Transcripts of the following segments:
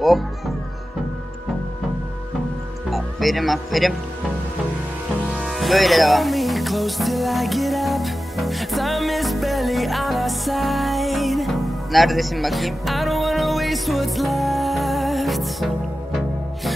Hop. Aferin aferin. Böyle devam. Neredesin bakayım?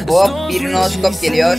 Hop bir noskop geliyor.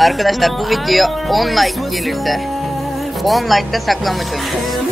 Arkadaşlar bu video 10 like gelirse 10 like'da saklanmaç oynayacağız.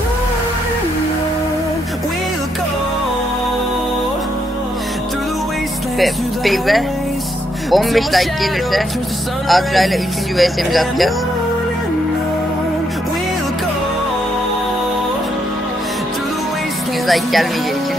Ve, through the ve- ve highways. 15 like gelirse Azra ile 3. VS'mizi atacağız. We'll go through the wastelands, 100 like gelmeyeceği için.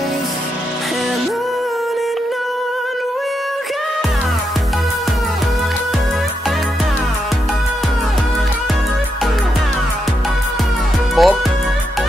Hop.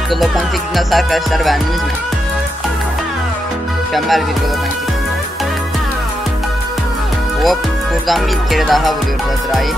Glock 18 nasıl arkadaşlar beğendiniz mi? Mükemmel bir Glock 18. Hop buradan bir kere daha vuruyoruz Azra'yı.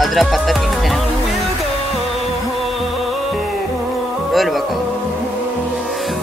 Azra patlatayım seni? Öyle bakalım.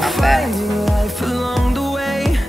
Ah be.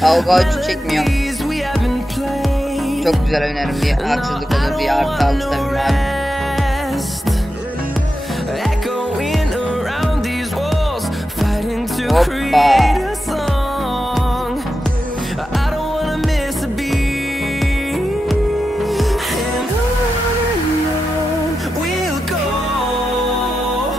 Kavga uç çekmiyor. Çok güzel oynarım diye haksızlık olur diye artı aldı tabii to Hoppa.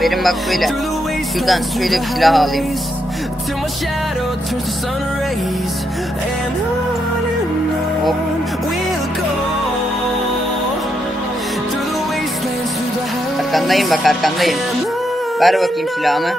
Benim bak böyle. Şuradan şöyle bir silah alayım. Hop. Arkandayım bak arkandayım. Ver bakayım silahımı.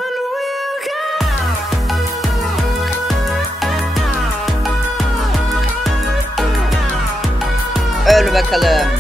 Öl bakalım.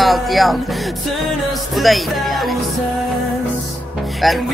26'ya 6. Turn us Bu da iyidir yani. Ben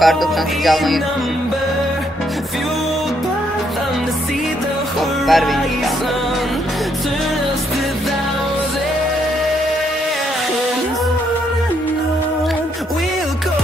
kar 98 almayı unutmuşum. Hop ver we'll go.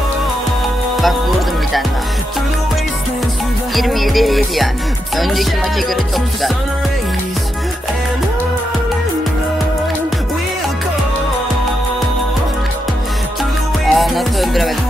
Bak vurdum bir tane daha. Through the wastelands, through the 27'ye 7 yani. Önceki maça göre çok güzel. Nasıl öldüremedim.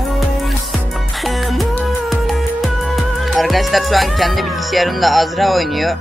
Arkadaşlar şu an kendi bilgisayarımda Azra oynuyor.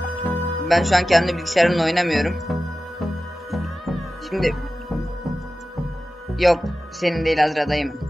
Ben şu an kendi bilgisayarımla oynamıyorum. Şimdi Yok senin değil Azra'dayım.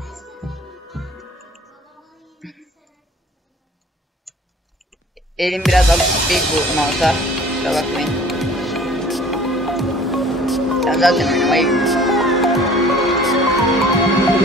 Elim biraz alışık değil bu mouse'a. Kusura bakmayın. Sen zaten oynamayı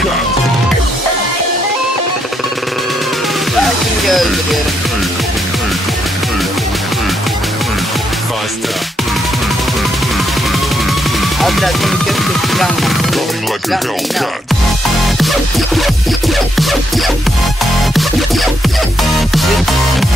Şimdi öldürüyorum. Azra seni kök kök silah mı? Running like a Silah neyini al? Hellcat.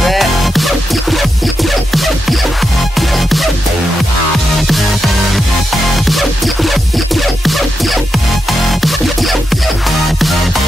Ve Música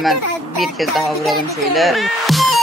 Hemen bir kez daha vuralım şöyle.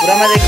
Vuramadık.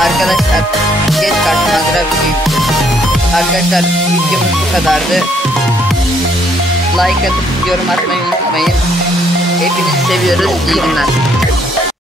Arkadaşlar geç karşıma. Arkadaşlar videomuz bu kadardı. Like atıp yorum atmayı unutmayın. Hepinizi seviyoruz. İyi günler.